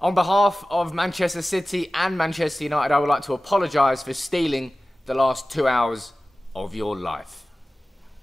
On behalf of Manchester City and Manchester United, I would like to apologise for stealing the last two hours of your life.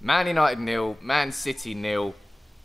Man United nil, Man City nil,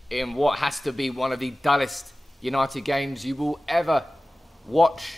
in what has to be one of the dullest United games you will ever watch.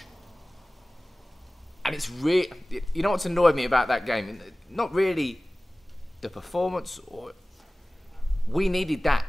And it's really, you know what's annoyed me about that game? Not really the performance, or we needed that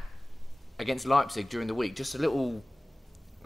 against Leipzig during the week. Just a little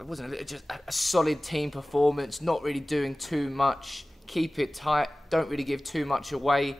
it wasn't a, just a solid team performance, not really doing too much, keep it tight, don't really give too much away.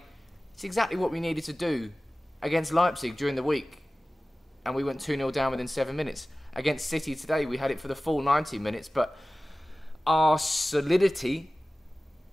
It's exactly what we needed to do against Leipzig during the week. And we went 2 0 down within seven minutes. Against City today, we had it for the full 90 minutes, but our solidity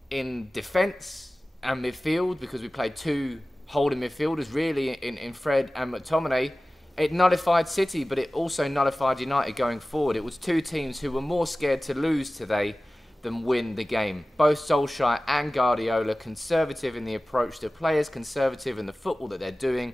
in defence and midfield, because we played two holding midfielders really in, in Fred and McTominay it nullified City, but it also nullified United going forward. It was two teams who were more scared to lose today than win the game. Both Solskjaer and Guardiola conservative in the approach to players, conservative in the football that they're doing.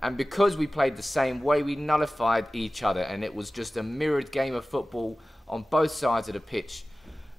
And because we played the same way, we nullified each other. And it was just a mirrored game of football on both sides of the pitch,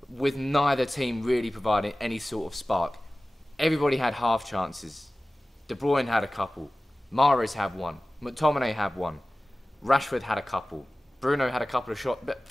with neither team really providing any sort of spark. Everybody had half chances. De Bruyne had a couple. Mahrez have one. McTominay had one. Rashford had a couple. Bruno had a couple of shots. But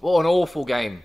what an awful game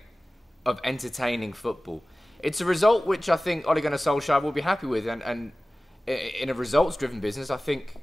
of entertaining football. It's a result which I think Ole Gunnar Solskjaer will be happy with, and, and in a results-driven business, I think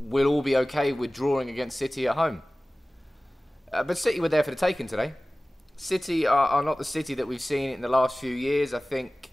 we'll all be okay with drawing against City at home. Uh, but City were there for the taking today. City are, are not the City that we've seen in the last few years. I think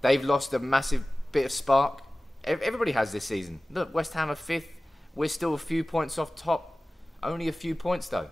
they've lost a massive bit of spark. Everybody has this season. Look, West Ham are fifth. We're still a few points off top. Only a few points though.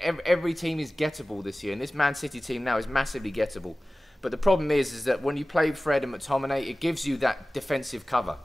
Every team is gettable this year, and this Man City team now is massively gettable. But the problem is, is that when you play Fred and McTominay, it gives you that defensive cover.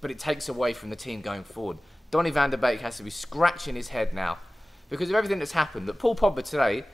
But it takes away from the team going forward. Donny van der Beek has to be scratching his head now because of everything that's happened. That Paul Pogba today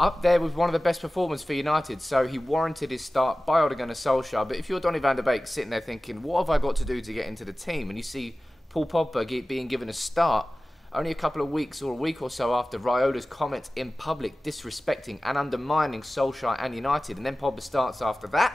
up there with one of the best performers for United, so he warranted his start by Ole Gunnar Solskjaer. But if you're Donny van der Beek sitting there thinking, what have I got to do to get into the team? And you see Paul Pogba being given a start only a couple of weeks or a week or so after Raiola's comments in public disrespecting and undermining Solskjaer and United, and then Pogba starts after that,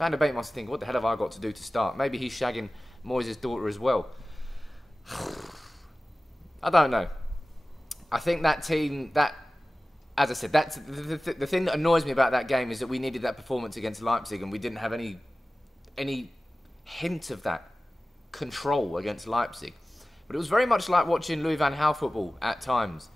Van der Beek must think, what the hell have I got to do to start? Maybe he's shagging Moyes' daughter as well. I don't know. I think that team, that as I said, that's the, the, the, thing that annoys me about that game is that we needed that performance against Leipzig and we didn't have any any hint of that control against Leipzig. But it was very much like watching Louis van Gaal football at times.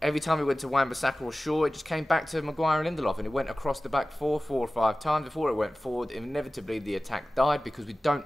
Every time we went to Wan-Bissaka or Shaw, it just came back to Maguire and Lindelof, and it went across the back four, four or five times. Before it went forward, inevitably the attack died because we don't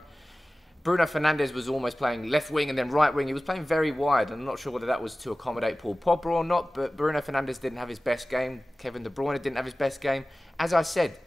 Bruno Fernandes was almost playing left wing and then right wing. He was playing very wide. And I'm not sure whether that was to accommodate Paul Pogba or not, but Bruno Fernandes didn't have his best game. Kevin De Bruyne didn't have his best game. As I said,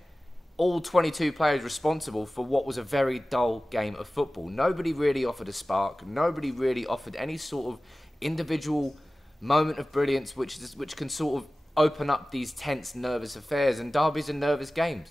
all 22 players responsible for what was a very dull game of football. Nobody really offered a spark. Nobody really offered any sort of individual moment of brilliance which, which can sort of open up these tense, nervous affairs. And derbies are nervous games.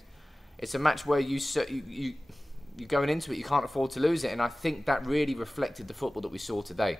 It's a match where you, you, you you're going into it, you can't afford to lose it. And I think that really reflected the football that we saw today.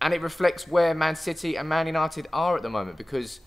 And it reflects where Man City and Man United are at the moment because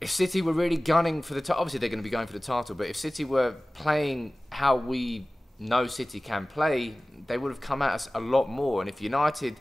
if City were really gunning for the title, obviously they're going to be going for the title, but if City were playing how we know City can play, they would have come at us a lot more. And if United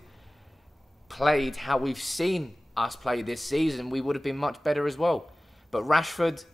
played how we've seen us play this season, we would have been much better as well. But Rashford,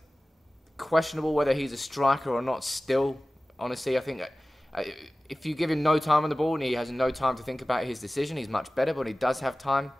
questionable whether he's a striker or not still. Honestly, I think Uh, if you give him no time on the ball and he has no time to think about his decision, he's much better. But when he does have time,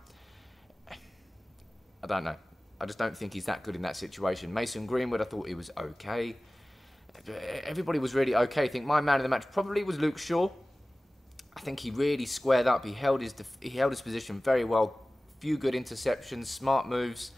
I don't know. I just don't think he's that good in that situation. Mason Greenwood, I thought he was okay. Everybody was really okay. I think my man of the match probably was Luke Shaw. I think he really squared up. He held his he held his position very well. Few good interceptions, smart moves.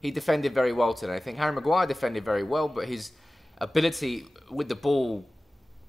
He defended very well today. I think Harry Maguire defended very well, but his ability with the ball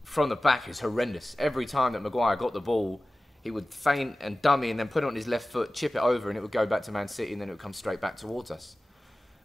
from the back is horrendous. Every time that Maguire got the ball, he would feint and dummy and then put it on his left foot, chip it over, and it would go back to Man City, and then it would come straight back towards us.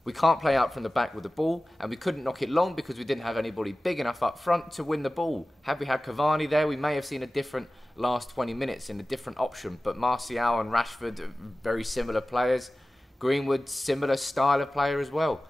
We can't play out from the back with the ball, and we couldn't knock it long because we didn't have anybody big enough up front to win the ball. Had we had Cavani there, we may have seen a different last 20 minutes in a different option. But Martial and Rashford, very similar players. Greenwood, similar style of player as well.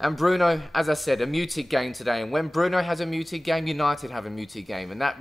And Bruno, as I said, a muted game today. And when Bruno has a muted game, United have a muted game. And that,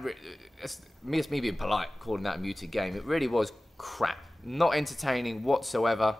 it's me, it's me being polite calling that a muted game. It really was crap. Not entertaining whatsoever.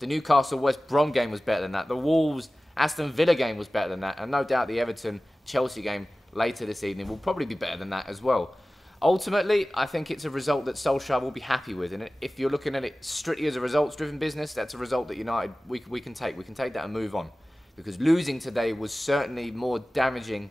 The Newcastle West Brom game was better than that. The Wolves Aston Villa game was better than that. And no doubt the Everton Chelsea game later this evening will probably be better than that as well. Ultimately, I think it's a result that Solskjaer will be happy with. And if you're looking at it strictly as a results driven business, that's a result that United we, we can take. We can take that and move on. Because losing today was certainly more damaging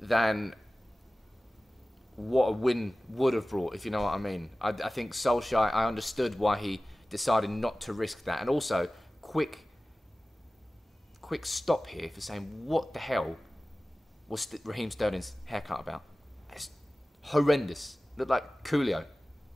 than what a win would have brought, if you know what I mean. I, I think Solskjaer, I understood why he decided not to risk that. And also, quick, quick stop here for saying, what the hell was Raheem Sterling's haircut about? It's horrendous. Looked like Coolio,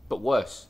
but worse.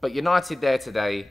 But United there today,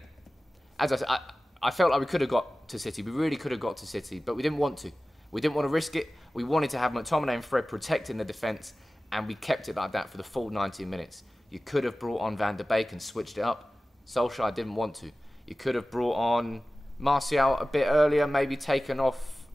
as I said, I, I felt like we could have to City. We really could have got to City, but we didn't want to. We didn't want to risk it. We wanted to have McTominay and Fred protecting the defence, and we kept it like that for the full 90 minutes. You could have brought on Van der Beek and switched it up. Solskjaer didn't want to. You could have brought on Martial a bit earlier, maybe taken off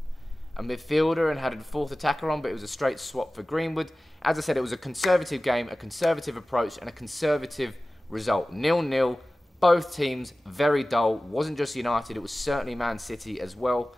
a midfielder and had a fourth attacker on, but it was a straight swap for Greenwood. As I said, it was a conservative game, a conservative approach, and a conservative result. Nil nil. Both teams very dull. Wasn't just United, it was certainly Man City as well.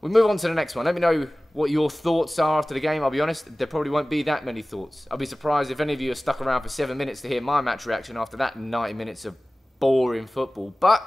We move on to the next one. Let me know what your thoughts are after the game. I'll be honest, there probably won't be that many thoughts. I'll be surprised if any of you are stuck around for seven minutes to hear my match reaction after that 90 minutes of boring football. But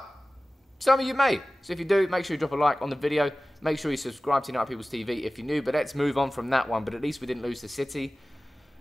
some of you may. So if you do, make sure you drop a like on the video. Make sure you subscribe to United People's TV if you're new. But let's move on from that one. But at least we didn't lose to City.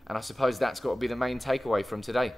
And I suppose that's got to be the main takeaway from today.